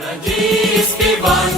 Радій, співай,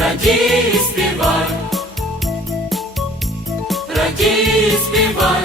радій, співай, радій, співай,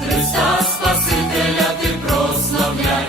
Христа Спасителя ти прославляй.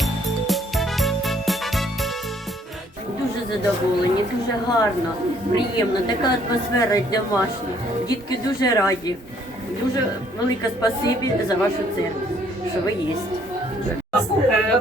Дуже задоволені, дуже гарно, приємно, така атмосфера домашня. Дітки дуже раді. Дуже велике спасибі за вашу церкву, що ви є.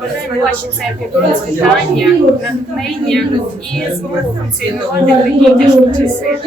Бажаємо вашій церкві процвітання, натхнення і змогу функціонувати в такі тяжкі часи.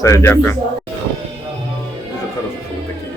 Це дякую. Дуже хорошо, що ви такі є.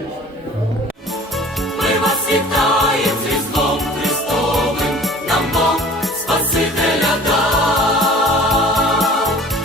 Ми вас вітаєм з Різдвом Христовим, нам Бог Спасителя дав.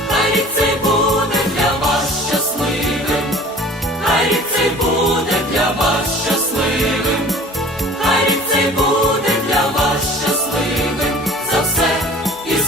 Хай рік цей буде для вас щасливим, хай рік цей буде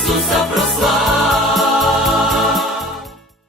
Ісуса прославимо.